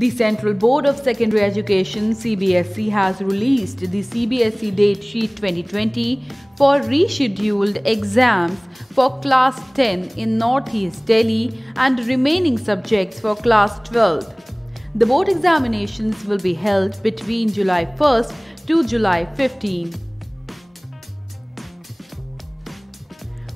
The Central Board of Secondary Education CBSE has released the CBSE date sheet 2020 for rescheduled exams for class 10 in Northeast Delhi and remaining subjects for class 12. The board examinations will be held between July 1st to July 15.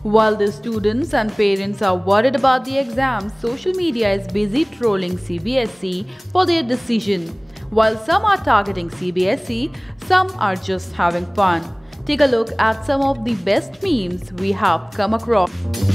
While the students and parents are worried about the exams, social media is busy trolling CBSE for their decision. While some are targeting CBSE, some are just having fun. Take a look at some of the best memes we have come across.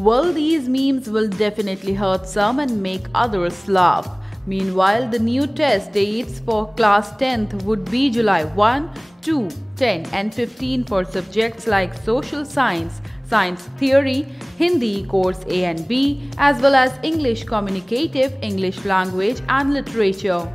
Well, these memes will definitely hurt some and make others laugh. Meanwhile, the new test dates for class 10th would be July 1, 2, 10 and 15 for subjects like social science, science theory, Hindi course A and B, as well as English communicative, English language and literature.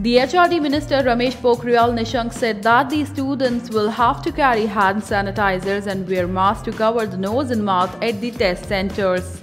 The HRD Minister Ramesh Pokhriyal Nishank said that the students will have to carry hand sanitizers and wear masks to cover the nose and mouth at the test centers.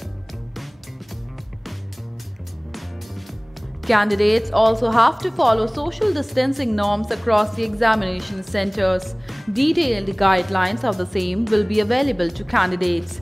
Candidates also have to follow social distancing norms across the examination centers. Detailed guidelines of the same will be available to candidates.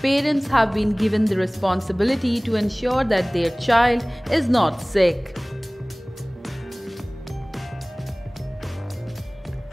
Parents have been given the responsibility to ensure that their child is not sick.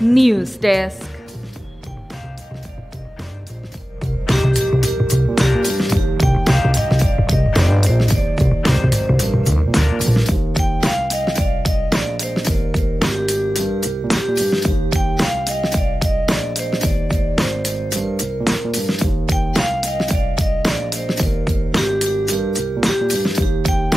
News Desk